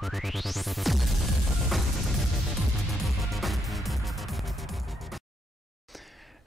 Hey,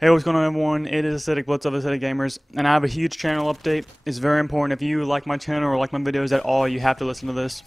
what's going on everyone? It is Acidic Blitz of Acidic Gamers, and I have a huge channel update. It's very important. If you like my channel or like my videos at all, you have to listen to this.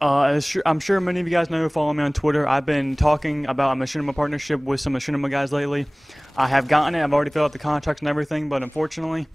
Uh, I'm sure many of you guys know who follow me on Twitter. I've been talking about a Machinima partnership with some Machinima guys lately. I have gotten it. I've already filled out the contracts and everything, but unfortunately,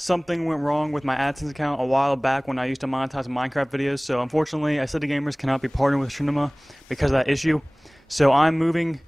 something went wrong with my AdSense account a while back when I used to monetize Minecraft videos. So unfortunately, Acidic Gamers cannot be partnered with Machinima because of that issue. So I'm moving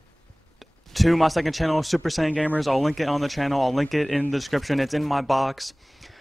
to my second channel, Super Saiyan Gamers. I'll link it on the channel. I'll link it in the description. It's in my box.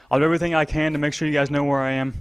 I'll do everything I can to make sure you guys know where I am.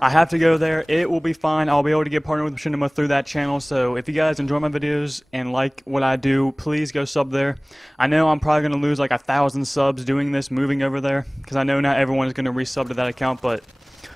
I have to go there. It will be fine. I'll be able to get partnered with Machinima through that channel. So if you guys enjoy my videos and like what I do, please go sub there. I know I'm probably going to lose like a thousand subs doing this, moving over there, because I know not everyone is going to resub to that account, but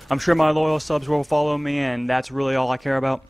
I'm sure my loyal subs will follow me, and that's really all I care about.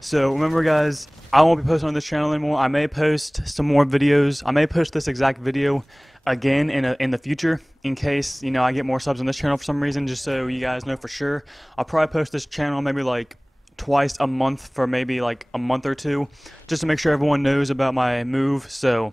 So remember, guys, I won't be posting on this channel anymore. I may post some more videos. I may post this exact video again in a, in the future in case you know I get more subs on this channel for some reason. Just so you guys know for sure, I'll probably post this channel maybe like twice a month for maybe like a month or two, just to make sure everyone knows about my move. So.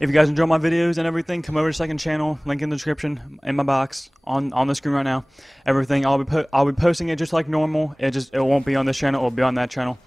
If you guys enjoy my videos and everything, come over to second channel, link in the description in my box on on the screen right now. Everything I'll be I'll be posting it just like normal. It just it won't be on this channel. It will be on that channel.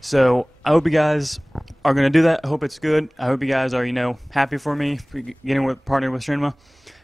So I hope you guys are going to do that. I hope it's good. I hope you guys are, you know, happy for me for getting with partnered with Machinima.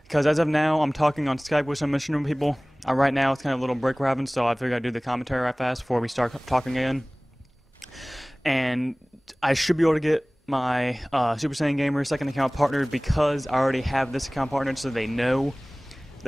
Because as of now, I'm talking on Skype with some Machinima people. Uh, right now, it's kind of a little break we're having, so I figured I'd do the commentary right fast before we start talking again. And I should be able to get my uh, Super Saiyan Gamer second account partnered because I already have this account partnered, so they know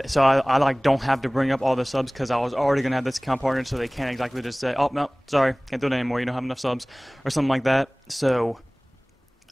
so I, I, like don't have to bring up all the subs because I was already gonna have this account partner, so they can't exactly just say, "Oh no, sorry, can't do it anymore. You don't have enough subs," or something like that. So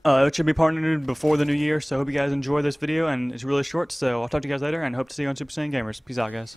uh, it should be partnered before the new year. So hope you guys enjoy this video, and it's really short. So I'll talk to you guys later, and hope to see you on Super Saiyan Gamers. Peace out, guys.